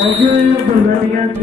Pertandingan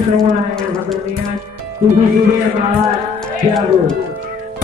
tujuh sudah kalah jago,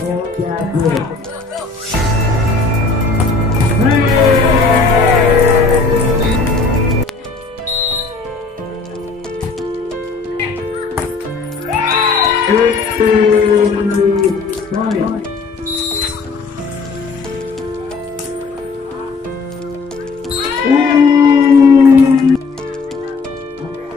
oh jago.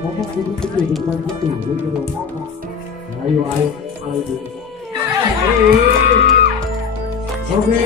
Ngomong kudu gitu gue ngomong ayo ayo ayo oke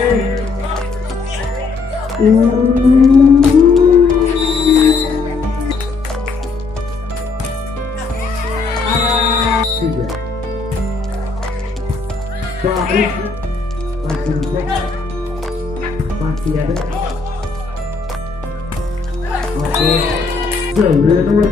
tiga baik masih masih ada oke Segera nomor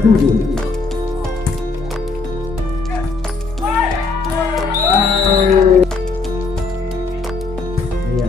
Iya.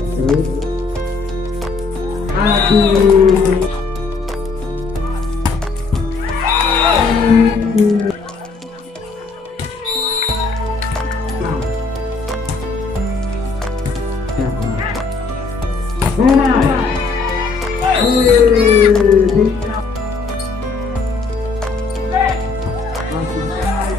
Aduh.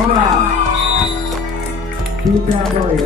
Tiga poin.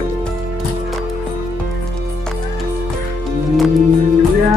Iya.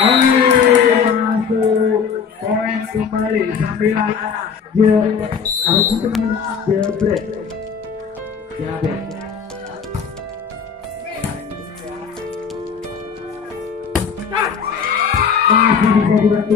Oke, masuk poin kembali sembilan je harus itu jebrek jebrek masih bisa dibantu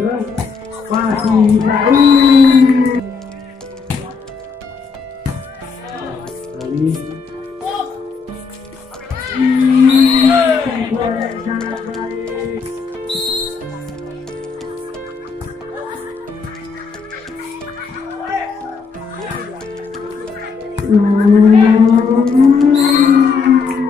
masih bisa.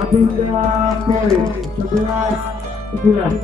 Abinda poin sebelas sebelas.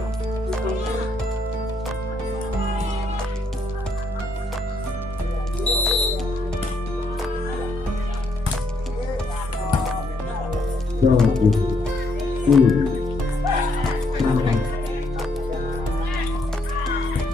Hmm.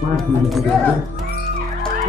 Masih bisa dibantu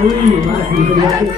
Wih, masih bisa dibantu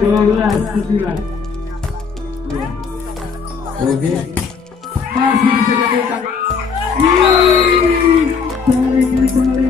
dua belas sembilan oke. Masih bisa dilakukan saling saling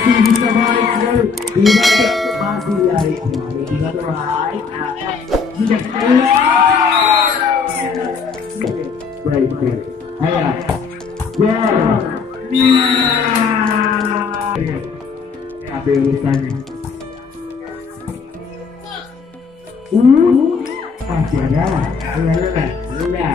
masih bisa tidak masih dari kembali tidak tidak baik baik ayo ya apa urusannya Uh, masih ada. Lelah, lelah, lelah.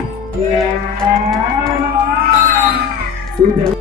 Sudah.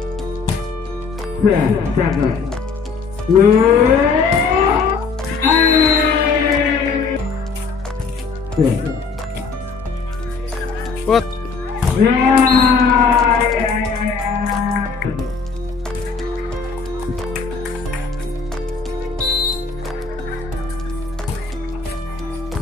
Sudah, cakep. Sudah. What? Ya, ya, ya, ya.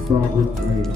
Bagus sekali.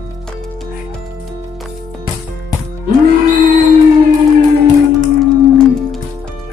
Hmm.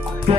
Oke,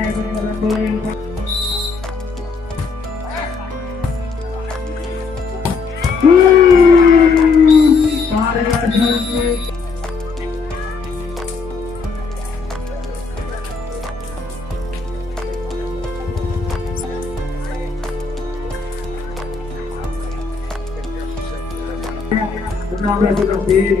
belas lebih,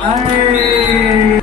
Hai.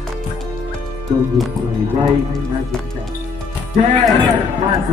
Tunggu baik masih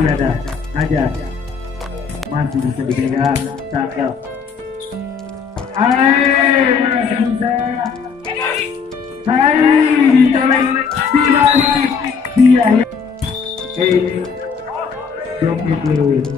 ada. Aja. Masih bisa dipegang. Cakep. Hai, bisa. Hai, dibalik dia. Lewis.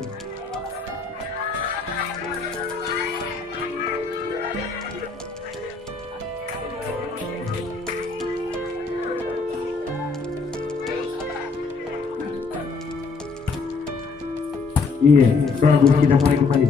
Iya, bagus kita mulai kembali.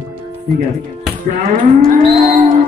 Tiga, jauh.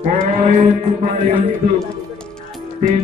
Poin tim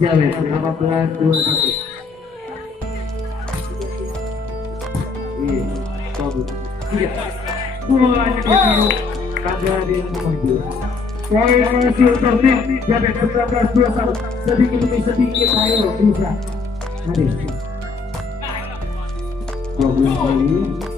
Jawa 18 21. Iya, bagus. Tiga. Wah, ini baru kagak ada yang maju. Poin masih untuk tim Jawa 19 21. Sedikit demi sedikit, ayo bisa. Mari bagus sekali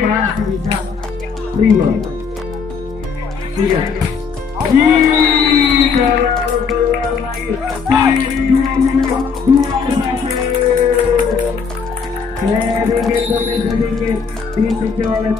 masih terima tiga keluar lagi dua dua sedikit demi sedikit oleh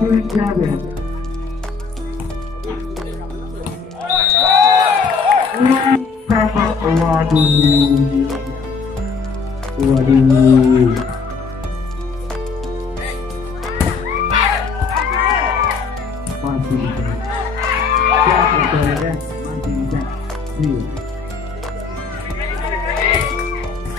Waduh, Waduh. Masih bisa.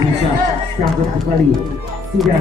Bisa. Cakep sekali. Sudah.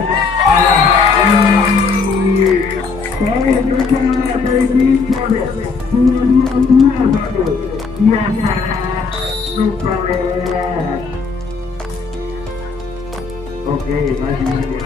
Oke, masih masih.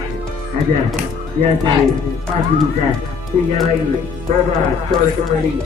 Ajar. Ya, cari. Masih bisa. Tiga lagi. Coba, colek kembali.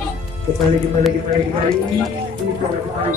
Kembali, kembali, kembali, kembali. Colek kembali.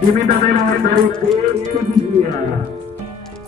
Diminta memang dari dia.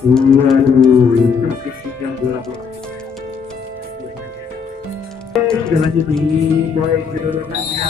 Waduh, itu ketinggian bola bola. Kita lanjut di boy kedudukannya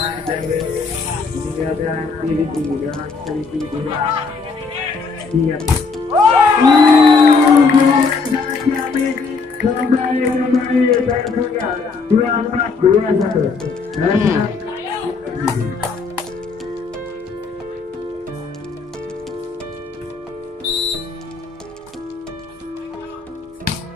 meninggalkan diri selisih bola siap. Dua dua.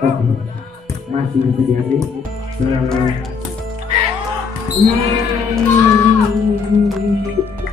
Oke, masih bisa diambil.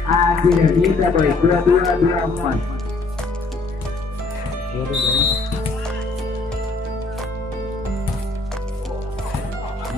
Akhirnya kita boy dua dua dua empat.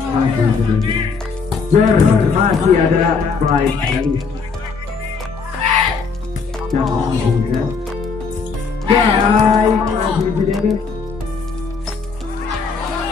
Masih. Jer, masih ada baik sekali. Jangan. Baik, masih.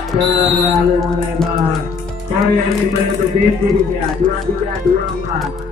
Terlalu melebar. Kembali untuk tim ya. Dua tiga, dua empat.